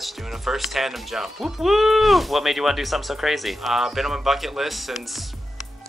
much. Doing a first tandem jump. Whoop woo! What made you want to do something so crazy? Uh, been on my bucket list since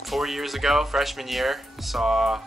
four years ago, freshman year. Saw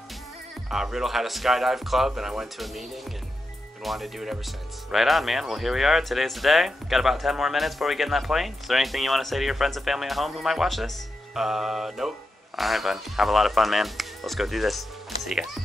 uh, Riddle had a skydive club, and I went to a meeting and been wanting to do it ever since. Right on, man. Well, here we are. Today's the day. Got about 10 more minutes before we get in that plane. Is there anything you want to say to your friends and family at home who might watch this? Uh, nope. All right, bud. Have a lot of fun, man. Let's go do this. See you guys.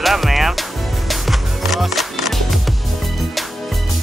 What up, man? Awesome.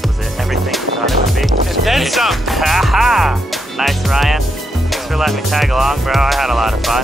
Was it everything you thought it would be? And then some. Haha! nice, Ryan. Thanks for letting me tag along, bro. I had a lot of fun.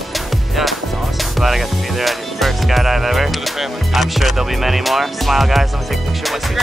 Yeah, it's awesome. Glad I got to be there. I did the first skydive ever. For the family. I'm sure there'll be many more. Smile, guys. Let me take a picture with you.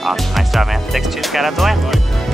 Awesome. Nice job, man. Thanks. Choose skydive DeLand.